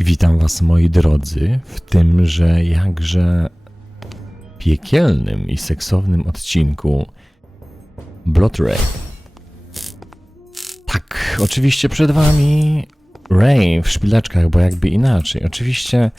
Witam Was, moi drodzy, w tymże jakże piekielnym i seksownym odcinku Blood Rain. Tak, oczywiście przed Wami Rain w szpileczkach, bo jakby inaczej. Oczywiście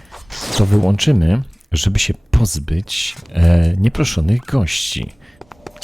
to wyłączymy, żeby się pozbyć e, nieproszonych gości.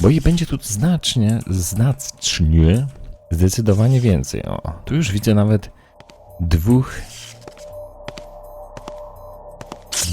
Bo i będzie tu znacznie, znacznie, zdecydowanie więcej. O, tu już widzę nawet dwóch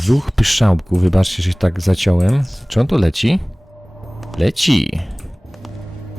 dwóch pyszałków. Wybaczcie, że się tak zaciąłem. Czy on tu leci? Leci.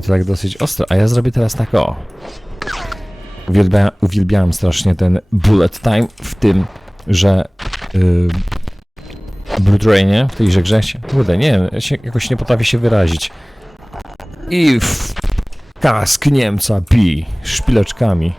To tak dosyć ostro. A ja zrobię teraz tak o. Uwielbia, uwielbiałem strasznie ten bullet time w tym, że yy, Blood Rainie, w tejże grze kurde, nie wiem, jakoś nie potrafię się wyrazić. I w kask Niemca pi szpileczkami.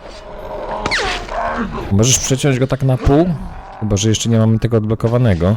Możesz przeciąć go tak na pół? Chyba, że jeszcze nie mamy tego odblokowanego.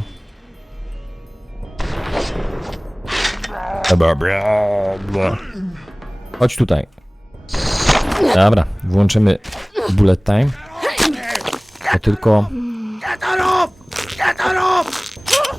Chodź tutaj. Dobra, włączymy bullet time. To tylko...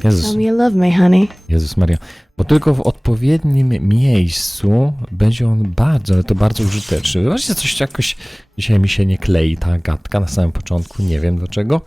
Jezus, Tell me you love me, honey. Jezus Maria. Bo tylko w odpowiednim miejscu będzie on bardzo, ale to bardzo użyteczny. Zobaczcie, coś jakoś dzisiaj mi się nie klei ta gadka na samym początku, nie wiem dlaczego.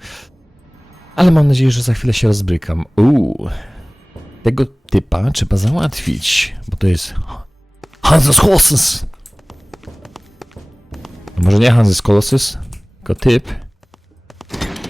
Ale mam nadzieję, że za chwilę się rozbrykam. Uuu. Tego typa trzeba załatwić, bo to jest Hanses Colossus. No Może nie Hanses Colossus, tylko typ,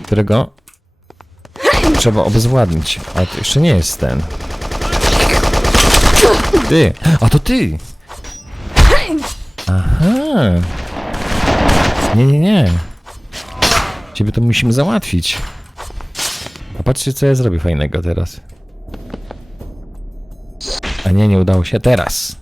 którego trzeba obezwładnić. Ale to jeszcze nie jest ten. Ty! A to ty! Aha! Nie, nie, nie. Ciebie to musimy załatwić. Patrzcie, co ja zrobię fajnego teraz. A nie, nie udało się. Teraz!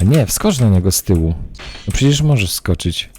A nie, wskocz na niego z tyłu. No przecież możesz skoczyć.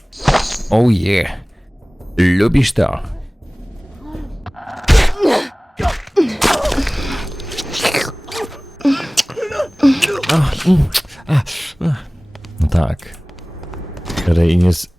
Oh yeah! Lubisz to? No tak. Ray jest...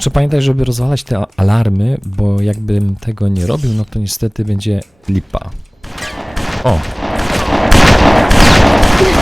Muszę pamiętać, żeby rozwalać te alarmy, bo jakbym tego nie robił, no to niestety będzie lipa. O!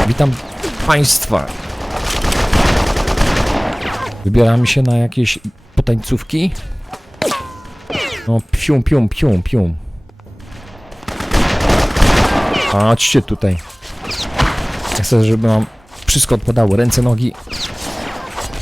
Witam Państwa! Wybieramy się na jakieś potańcówki? No, pium, pium, pium, pium. Chodźcie tutaj. Chcę, żeby mam wszystko odpadało. Ręce, nogi.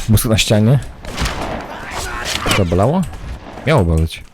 Mózg na ścianie. To bolało? Miało boleć.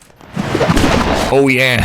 Oh yeah!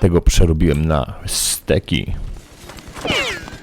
Tego przerobiłem na steki.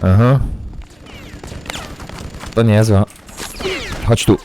Aha. To niezłe. Chodź tu.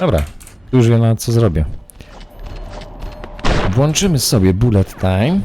Dobra. Już wiem na co zrobię. Włączymy sobie bullet time.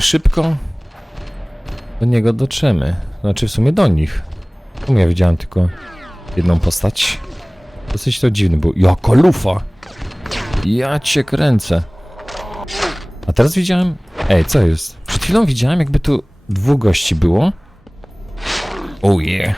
Szybko do niego dotrzemy. Znaczy w sumie do nich. Tu ja widziałem tylko jedną postać. Dosyć to dziwny był. Jaka lufa! Ja cię kręcę. A teraz widziałem... Ej, co jest? Przed chwilą widziałem jakby tu dwóch gości było. Oh yeah.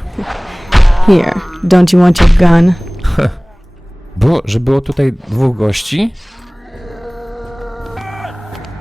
Here, don't you want your gun? Było, że było tutaj dwóch gości.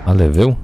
Ale był.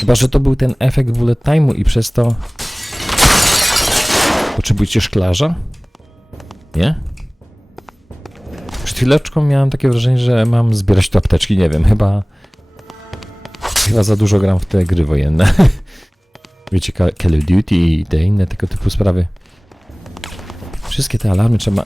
Chyba, że to był ten efekt bullet time'u i przez to... Potrzebujecie szklarza? Nie? Przed chwileczką miałem takie wrażenie, że mam zbierać tu apteczki, nie wiem, chyba... Chyba za dużo gram w te gry wojenne. Wiecie, Ca- Call of Duty i te inne tego typu sprawy. Wszystkie te alarmy trzeba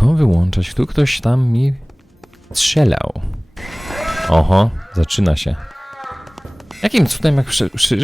wyłączać. Tu ktoś tam mi strzelał. Oho, zaczyna się. Jakim cudem, jak, wszy, wszy,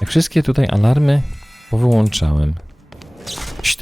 jak wszystkie tutaj alarmy powyłączałem?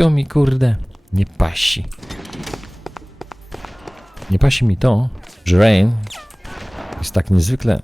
To mi kurde nie pasi. Nie pasi mi to, że Rain jest tak niezwykle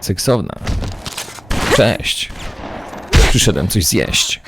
seksowna. Cześć. Przyszedłem coś zjeść.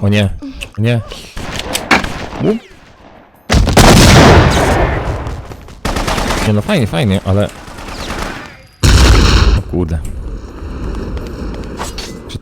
O nie, o nie. Nie no fajnie, fajnie, ale... O kurde.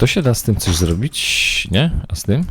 To się da z tym coś zrobić? Nie? A z tym?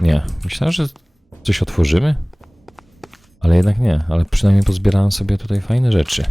Nie. Myślałem, że coś otworzymy. Ale jednak nie. Ale przynajmniej pozbierałem sobie tutaj fajne rzeczy.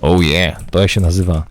Oh yeah! To się nazywa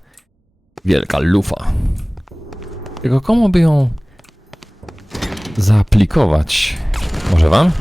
Wielka Lufa. Tylko komu by ją zaaplikować? Może wam?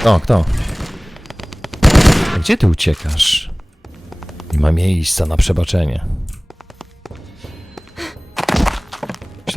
Kto, kto? Gdzie ty uciekasz? Nie ma miejsca na przebaczenie.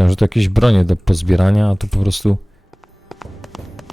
Myślałem, że to jakieś bronie do pozbierania, a to po prostu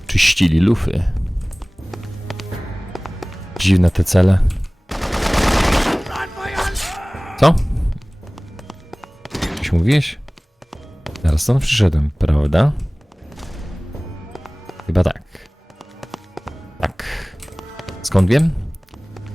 czyścili lufy. Dziwne te cele. Co? Coś mówiłeś? Zaraz stąd przyszedłem, prawda? Chyba tak. Tak. Skąd wiem?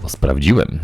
Bo sprawdziłem.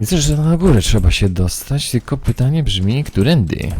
Widzę, że na górę trzeba się dostać, tylko pytanie brzmi, którędy?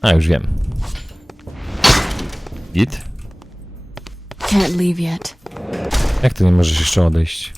A, już wiem. Git? Can't leave yet. Jak ty nie możesz jeszcze odejść?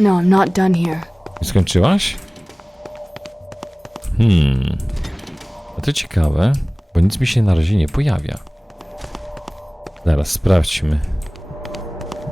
No, I'm not done here. Nie skończyłaś? Hmm. A to ciekawe, bo nic mi się na razie nie pojawia. Zaraz sprawdźmy.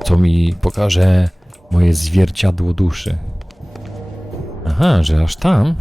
Co mi pokaże moje zwierciadło duszy. Aha, że aż tam?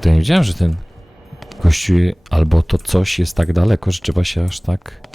To nie wiedziałem, że ten gościu albo to coś jest tak daleko, że trzeba się aż tak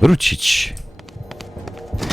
wrócić.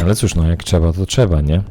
Ale cóż, no jak trzeba, to trzeba, nie?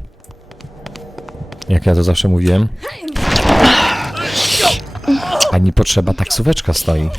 Jak ja to zawsze mówiłem. Ani potrzeba taksóweczka stoi.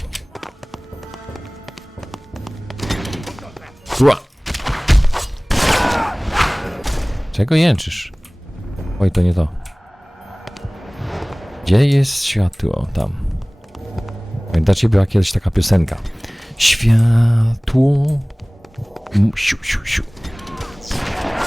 Czego jęczysz? Oj, to nie to. Gdzie jest światło? Tam. Pamiętacie, była kiedyś taka piosenka. Światło. Siu, siu, siu.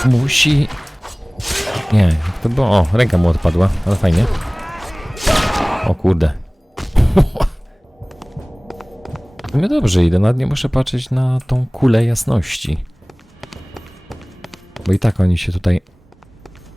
Musi nie, to było? O, ręka mu odpadła, ale fajnie. O kurde. No dobrze idę, nawet nie muszę patrzeć na tą kulę jasności. Bo i tak oni się tutaj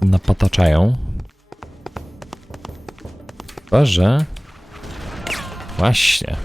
napataczają. Chyba, że... Właśnie.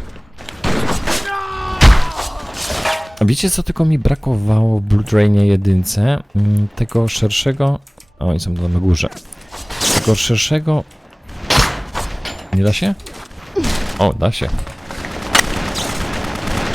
A wiecie co tylko mi brakowało w Blu-raynie jedynce? Mm, Tego szerszego... O, oni są na górze. Tego szerszego... Nie da się? O, da się.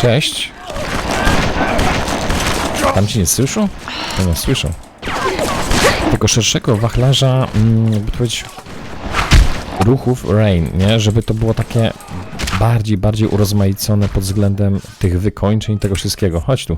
Cześć. Tam ci nie słyszą? To nas słyszą. Tego szerszego wachlarza, mm, jakby to powiedzieć, ruchów Rain, nie? Żeby to było takie bardziej, bardziej urozmaicone pod względem tych wykończeń, tego wszystkiego. Chodź tu.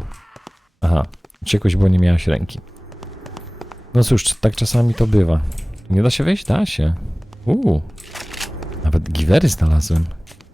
Aha, uciekłeś, bo nie miałaś ręki. No cóż, tak czasami to bywa. Nie da się wejść? Da się. Uuu. Nawet giwery znalazłem.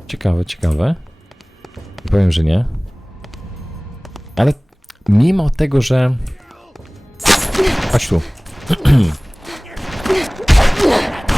Ciekawe, ciekawe. Nie powiem, że nie. Ale mimo tego, że... Chodź tu.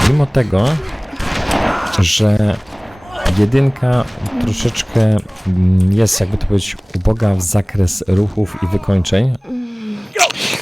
mimo tego, że jedynka troszeczkę mm, jest, jakby to powiedzieć, uboga w zakres ruchów i wykończeń,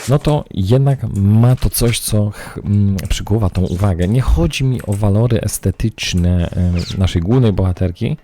no to jednak ma to coś, co mm, przykuwa tą uwagę. Nie chodzi mi o walory estetyczne naszej głównej bohaterki,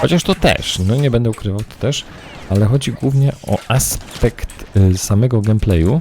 chociaż to też, no nie będę ukrywał, to też, ale chodzi głównie o aspekt y, samego gameplayu.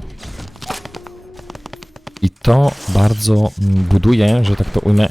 I to bardzo mm, buduje, że tak to ujmę,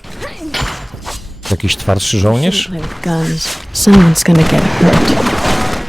jakiś twardszy żołnierz.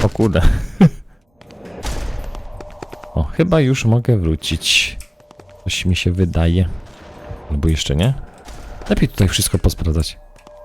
O kurde. O, chyba już mogę wrócić. Coś mi się wydaje. Albo jeszcze nie? Lepiej tutaj wszystko posprawdzać.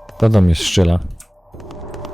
Kto do mnie szczyla?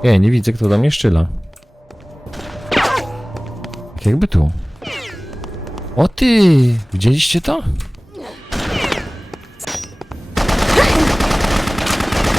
Nie, nie widzę kto do mnie szczyla. Tak jakby tu. O ty! Widzieliście to?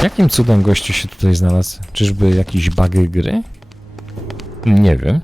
Jakim cudem gościu się tutaj znalazł? Czyżby jakiś bug gry? Nie wiem.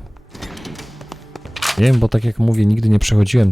Nie wiem, bo tak jak mówię, nigdy nie przechodziłem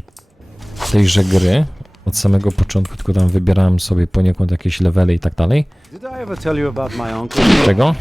tejże gry od samego początku, tylko tam wybierałem sobie poniekąd jakieś levely i tak dalej. Czego?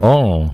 O!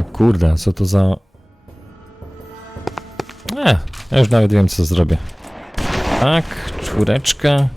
O Kurde, co to za... Nie, ja już nawet wiem co zrobię. Tak, czwóreczka.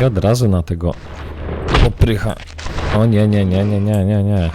I od razu na tego poprycha. O nie, nie, nie, nie, nie, nie, nie.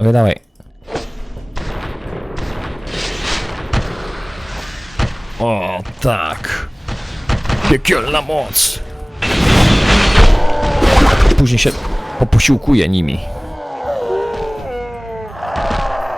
Oj, dawaj. O, tak. Piekielna moc. Później się poposiłkuje nimi.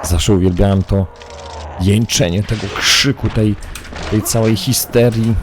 Zawsze uwielbiałem to jęczenie tego krzyku, tej, tej całej histerii.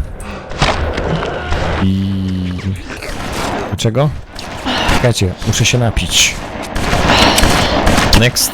I... I czego? Czekajcie, muszę się napić. Next.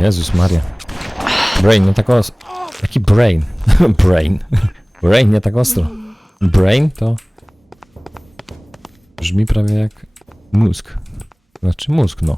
Jezus Maria. Brain, nie tak ostro. Jaki brain? brain. brain, nie tak ostro. Brain to... Brzmi prawie jak mózg. Znaczy mózg, no.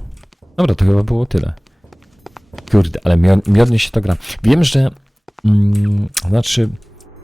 Dobra, to chyba było tyle. Kurde, ale mio- miodnie się to gra. Wiem, że... Mm, znaczy,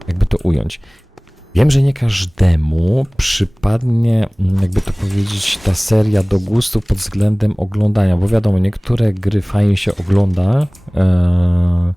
jakby to ująć. Wiem, że nie każdemu przypadnie, mm, jakby to powiedzieć, ta seria do gustu pod względem oglądania, bo wiadomo, niektóre gry fajnie się ogląda e,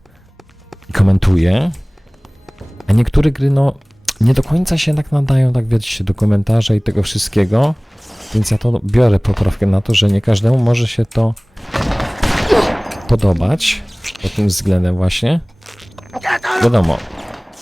i komentuje, a niektóre gry, no, nie do końca się tak nadają, tak wiecie, do komentarza i tego wszystkiego, więc ja to biorę poprawkę na to, że nie każdemu może się to podobać pod tym względem właśnie. Wiadomo,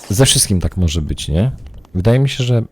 ze wszystkim tak może być, nie? Wydaje mi się, że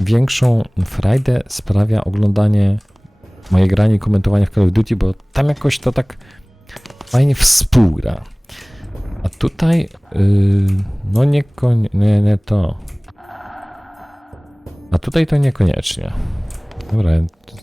większą frajdę sprawia oglądanie moje granie i komentowanie w Call of Duty, bo tam jakoś to tak fajnie współgra. A tutaj, yy, no niekoniecznie, nie, nie to. A tutaj to niekoniecznie. Dobra,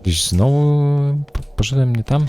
gdzieś znowu po- poszedłem nie tam.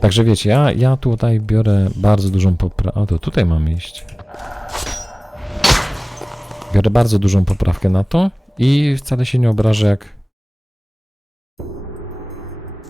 Także wiecie, ja, ja tutaj biorę bardzo dużą poprawkę. O, to tutaj mam iść. Biorę bardzo dużą poprawkę na to i wcale się nie obrażę, jak.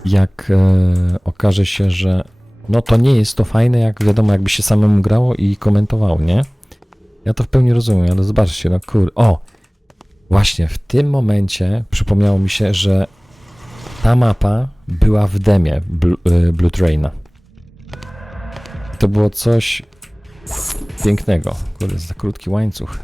Jak e, okaże się, że no to nie jest to fajne, jak wiadomo, jakby się samemu grało i komentowało, nie? Ja to w pełni rozumiem, ale zobaczcie, no kur... O! Właśnie w tym momencie przypomniało mi się, że ta mapa była w demie Blu- y, Blue Traina. To było coś pięknego. Kurde, za krótki łańcuch.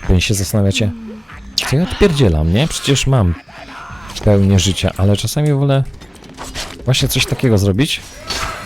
Pewnie się zastanawiacie, co ja odpierdzielam, nie? Przecież mam pełnię życia, ale czasami wolę właśnie coś takiego zrobić.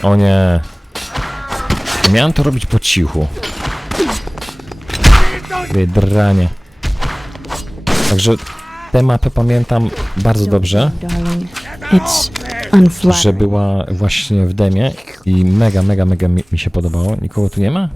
O nie. Miałem to robić po cichu. Wydranie. Także tę mapę pamiętam bardzo dobrze, unflattering. że była właśnie w demie i mega, mega, mega mi, mi się podobało. Nikogo tu nie ma?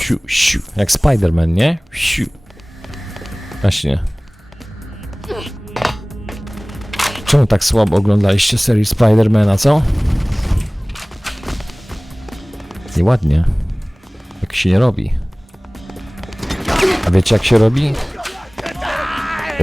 Siu, siu. Jak Spider-Man, nie? Siu. Właśnie. Czemu tak słabo oglądaliście serii Spidermana, co? Nieładnie. Tak się nie robi. A wiecie jak się robi?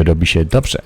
robi się dobrze.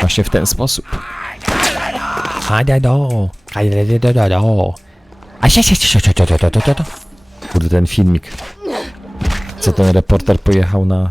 Właśnie w ten sposób. Kurde, ten filmik. Co ten reporter pojechał na...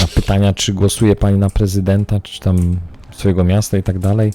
Na pytania, czy głosuje pani na prezydenta, czy tam swojego miasta i tak dalej.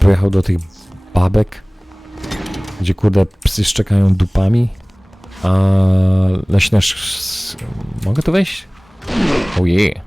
Pojechał do tych babek, gdzie kurde psy szczekają dupami, a leśne Mogę tu wejść? Ojej.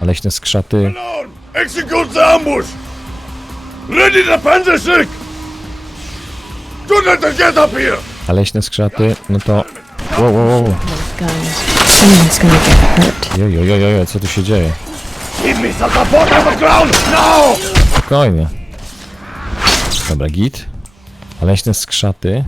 Leśne skrzaty... Execute the ambush! Ready the panzerstück! Do not get up here! A leśne skrzaty, no to... Wow, wow, wow. Get hurt. Jojojojo, co tu się dzieje? Give me some support on the ground! Now! Spokojnie. Dobra, git. A leśne skrzaty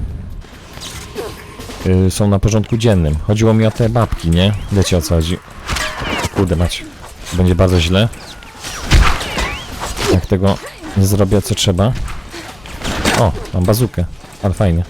yy, są na porządku dziennym. Chodziło mi o te babki, nie? Wiecie o co chodzi. Kurde mać. Będzie bardzo źle. Jak tego nie zrobię co trzeba. O, mam bazukę. Ale fajnie.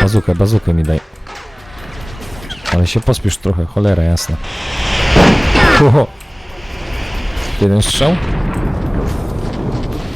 Bazukę, bazukę mi daj. Ale się pospiesz trochę, cholera jasna. Oho. Jeden strzał?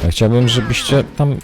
Ja chciałbym, żebyście tam...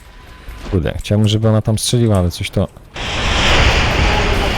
Kurde, chciałbym, żeby ona tam strzeliła, ale coś to...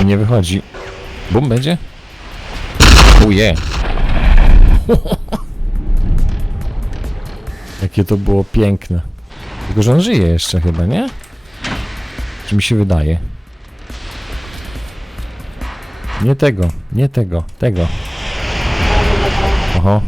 Nie wychodzi. Bum będzie? Uje. Jakie to było piękne. Tylko, że on żyje jeszcze chyba, nie? Czy mi się wydaje? Nie tego, nie tego, tego. Oho.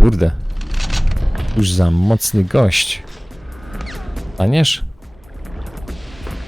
Kurde. Już za mocny gość. Staniesz?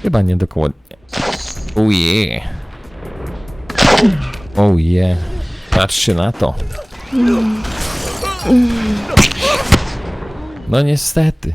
Chyba nie dokładnie. Uje. Oje. Patrzcie na to. No niestety.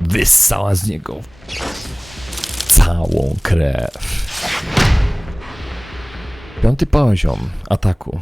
Wyssała z niego całą krew. Piąty poziom ataku.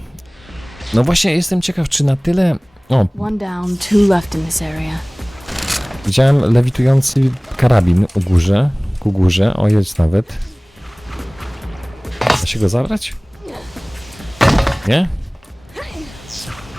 No właśnie jestem ciekaw, czy na tyle... O, One down, two left in this area. Widziałem lewitujący karabin u górze, ku górze, o jest nawet. Da się go zabrać? Nie?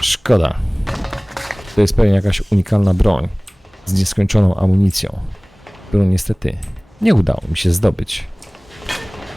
Szkoda. To jest pewnie jakaś unikalna broń z nieskończoną amunicją, którą niestety nie udało mi się zdobyć.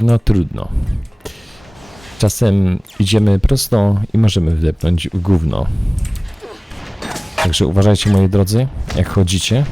No trudno. Czasem idziemy prosto i możemy wdepnąć w gówno. Także uważajcie moi drodzy, jak chodzicie,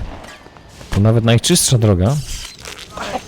bo nawet najczystsza droga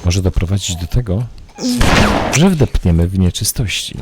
może doprowadzić do tego, że wdepniemy w nieczystości.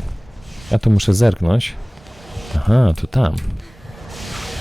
Ja tu muszę zerknąć. Aha, tu tam.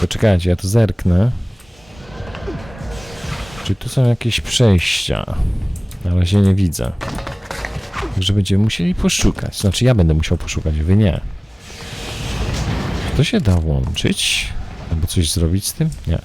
Poczekajcie, ja tu zerknę. Czy tu są jakieś przejścia? Na razie nie widzę. Także będziemy musieli poszukać. Znaczy ja będę musiał poszukać, wy nie. To się da łączyć? Albo coś zrobić z tym? Nie.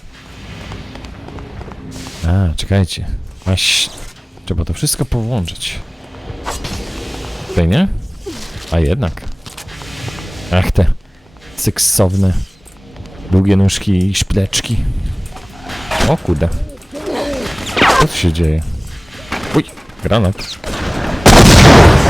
A, czekajcie. Właśnie. Trzeba to wszystko połączyć. Tutaj nie? A jednak. Ach te seksowne długie nóżki i szpileczki. O kurde. Co tu się dzieje? Uj, granat.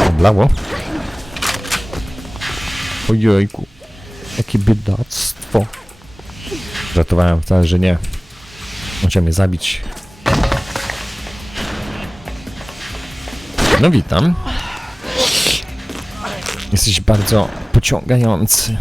Oblało. Ojejku. Jakie biedactwo. Żartowałem wcale, że nie. On chciał mnie zabić. No witam. Jesteś bardzo pociągający.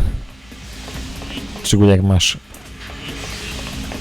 Szczególnie jak masz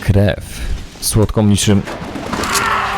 krew słodką niczym,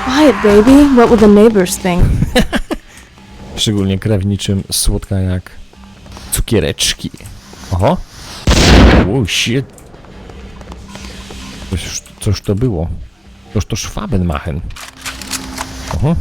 Quiet, baby. What will the neighbors think? szczególnie krew niczym słodka jak cukiereczki. Oho. Oh shit. Coś, coś to było. Toż to Schwabenmachen. Oho.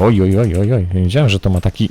Oj, oj, oj, oj, oj. Nie wiedziałem, że to ma taki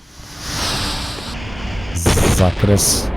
zakres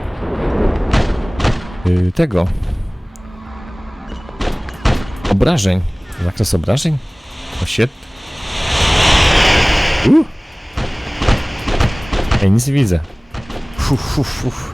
yy, tego obrażeń. Zakres obrażeń? O shit. Uh. Ej, nic nie widzę. Fuf.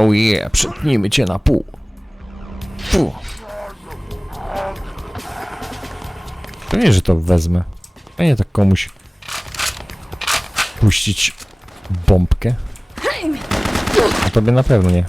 Oh yeah, przetnijmy cię na pół. Fu. To nie, że to wezmę. A nie tak komuś puścić bombkę. A tobie na pewno nie.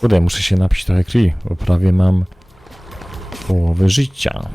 Kurde, muszę się napić trochę krwi, bo prawie mam połowę życia.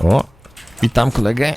O, witam kolegę.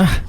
Ach.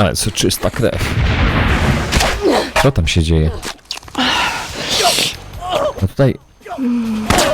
Ale co czysta krew. Co tam się dzieje? No tutaj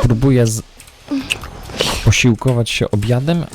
próbuję z... posiłkować się obiadem.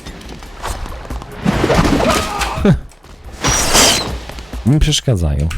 Mi przeszkadzają.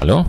Halo?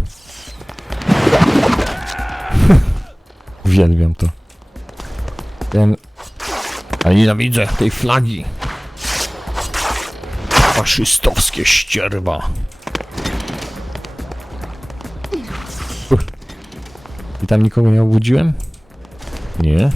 Uwielbiam to. Ten... Ale nienawidzę tej flagi. Faszystowskie ścierwa. I tam nikogo nie obudziłem? Nie.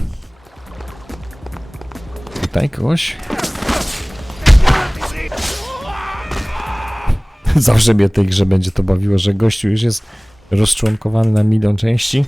Tutaj kogoś? Zawsze mnie tej grze będzie to bawiło, że gościu już jest rozczłonkowany na milion części.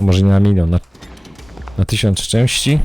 Może nie na milion, na, na tysiąc części.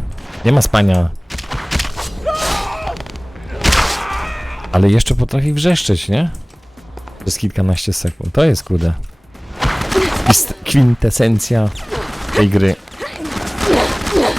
Nie ma spania. Ale jeszcze potrafi wrzeszczeć, nie? Przez kilkanaście sekund. To jest kurde. Ist kwintesencja tej gry.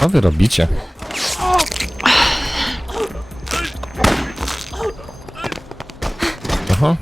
Co wy robicie? Aha.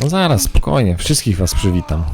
No zaraz, spokojnie. Wszystkich was przywitam.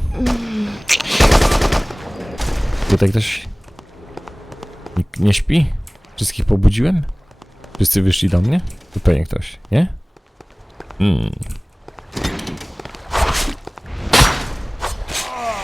Tutaj ktoś nie, nie śpi? Wszystkich pobudziłem? Wszyscy wyszli do mnie? To pewnie ktoś, nie? Hmm.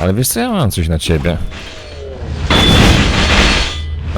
Ale wiesz co, ja mam coś na ciebie.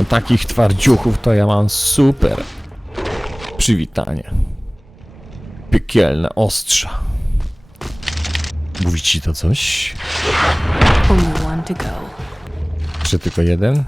A takich twardziuchów to ja mam super. Przywitanie. Piekielne ostrza. Mówi ci to coś? Czy tylko jeden?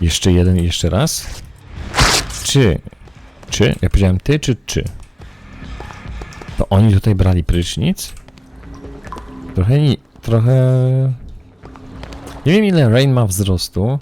Jeszcze jeden i jeszcze raz? Czy? Czy? Ja powiedziałem ty czy czy? To oni tutaj brali prysznic? Trochę ni... trochę... Nie wiem ile Rain ma wzrostu,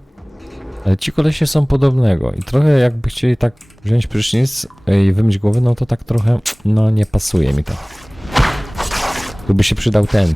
ale ci kolesie są podobnego i trochę jakby chcieli tak wziąć prysznic i wymyć głowę, no to tak trochę, no nie pasuje mi to. Tu by się przydał ten,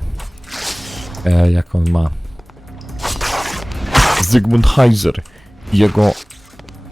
e, jak on ma. Zygmunt Heiser i jego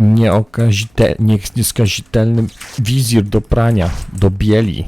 nieokazite, nie, nieskazitelny wizjer do prania, do bieli,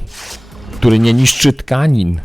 który nie niszczy tkanin,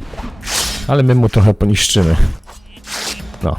ale my mu trochę poniszczymy. No.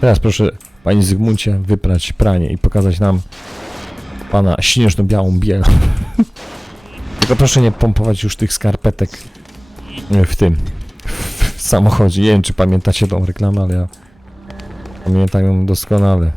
Teraz proszę, panie Zygmuncie, wyprać pranie i pokazać nam pana śnieżno-białą biel. Tylko proszę nie pompować już tych skarpetek w tym, w samochodzie. Nie wiem, czy pamiętacie tą reklamę, ale ja Pamiętam ją doskonale.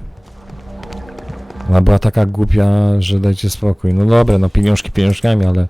Ona była taka głupia, że dajcie spokój. No dobra, no pieniążki pieniążkami, ale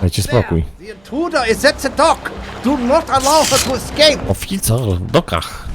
dajcie spokój. The intruder is at the dock. Do not allow her to escape. Oficer w dokach.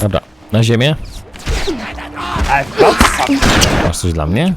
Dobra, na ziemię. Masz coś dla mnie?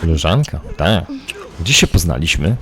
Koleżanka, tak. Gdzie się poznaliśmy?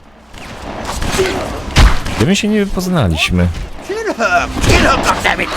Gdzie my się nie poznaliśmy? Kill her. Kill her, goddammit.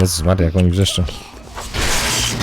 Jezus Maria, jak oni wrzeszczą.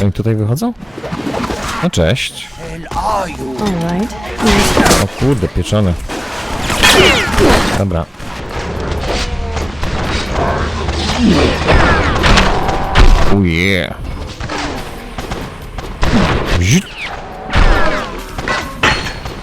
Oni tutaj wychodzą? No cześć. O kurde, pieczone. Dobra. Oh yeah.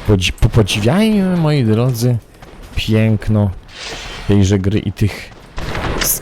Podzi- Popodziwiajmy, moi drodzy, piękno tejże gry i tych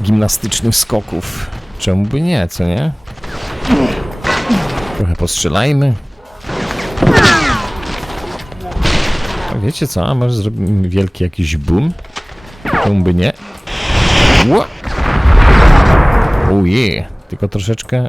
gimnastycznych skoków. Czemu by nie, co nie? Postrzelajmy. A wiecie co, a może zrobimy wielki jakiś boom? Czemu by nie? Ła! Ojej, tylko troszeczkę...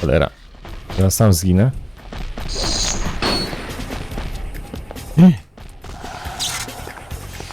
Cholera. Teraz sam zginę.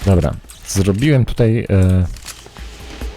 Dobra, zrobiłem tutaj e,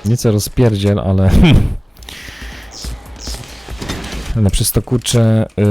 nieco rozpierdziel, ale... ale przez to kurczę... E,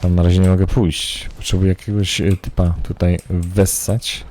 tam na razie nie mogę pójść. Potrzebuję jakiegoś e, typa tutaj wessać.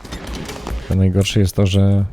To najgorsze jest to, że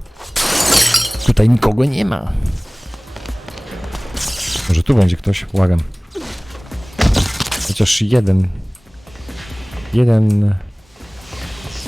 tutaj nikogo nie ma. Może tu będzie ktoś? Błagam. Chociaż jeden. Jeden.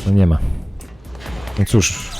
No nie ma. No cóż.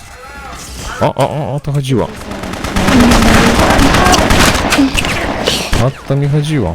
O, o, o, o to chodziło. O to mi chodziło.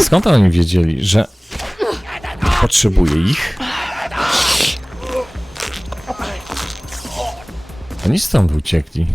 Skąd oni wiedzieli, że potrzebuję ich? Oni stąd uciekli.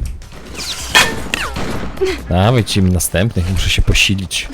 Dawajcie im następnych, muszę się posilić.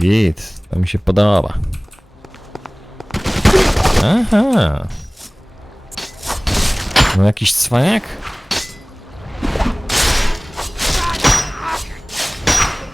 Git, to mi się podoba. Aha. No jakiś cwaniak?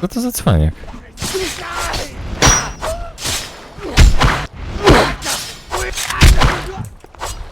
Co to za cwaniak?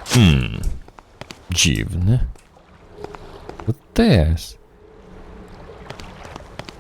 Hmm. Dziwny. Co to jest?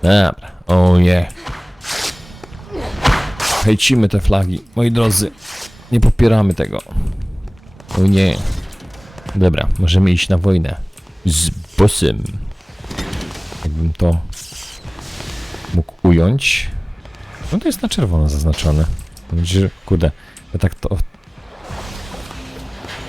Dobra, o nie. Hejcimy te flagi, moi drodzy. Nie popieramy tego. O nie. Dobra, możemy iść na wojnę. Z bossem. Jakbym to mógł ująć. No to jest na czerwono zaznaczone. Widzisz, Kurde, ja tak to...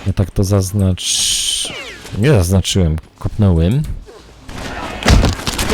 Ja tak to zaznacz... Nie zaznaczyłem, kopnąłem.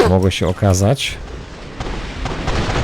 Mogło się okazać,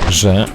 że...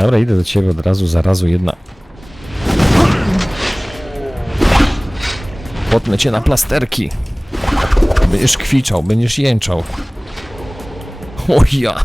Dobra, idę do ciebie od razu, zarazu jedna. Potnę cię na plasterki. Będziesz kwiczał, będziesz jęczał. O ja.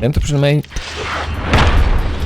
Ten to przynajmniej...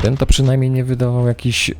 Ten to przynajmniej nie wydawał jakichś... E...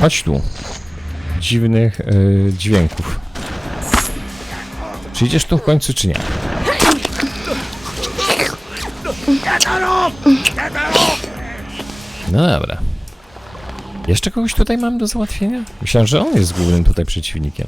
Chodź tu. Dziwnych e, dźwięków. Przyjdziesz tu w końcu, czy nie? No dobra. Jeszcze kogoś tutaj mam do załatwienia? Myślałem, że on jest głównym tutaj przeciwnikiem.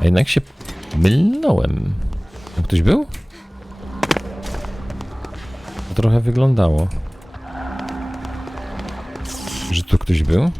A jednak się mylnąłem. Tam ktoś był? To trochę wyglądało. Że tu ktoś był?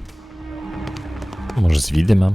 Może z widy mam?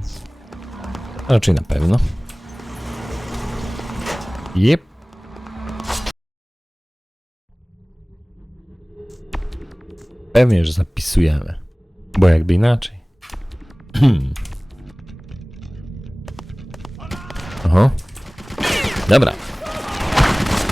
Raczej na pewno. Jep. Pewnie, że zapisujemy. Bo jakby inaczej. Aha. Dobra.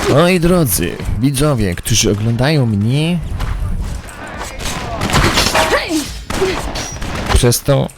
Moi drodzy widzowie, którzy oglądają mnie przez to...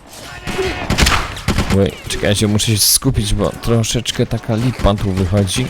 Oj, czekajcie, muszę się skupić, bo troszeczkę taka lipa tu wychodzi.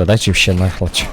Dobra, dajcie się nachlać.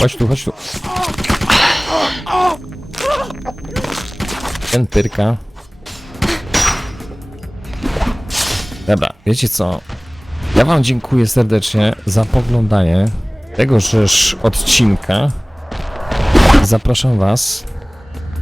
Chodź tu, chodź tu. Ten pyrka. Dobra, wiecie co? Ja wam dziękuję serdecznie za poglądanie tegoż odcinka. Zapraszam was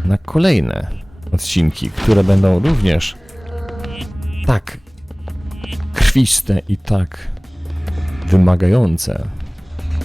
na kolejne odcinki, które będą również tak krwiste i tak wymagające,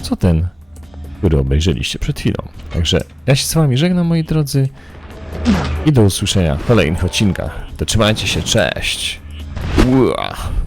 co ten, który obejrzeliście przed chwilą. Także ja się z wami żegnam, moi drodzy, i do usłyszenia w kolejnych odcinkach. To trzymajcie się, cześć! Ua.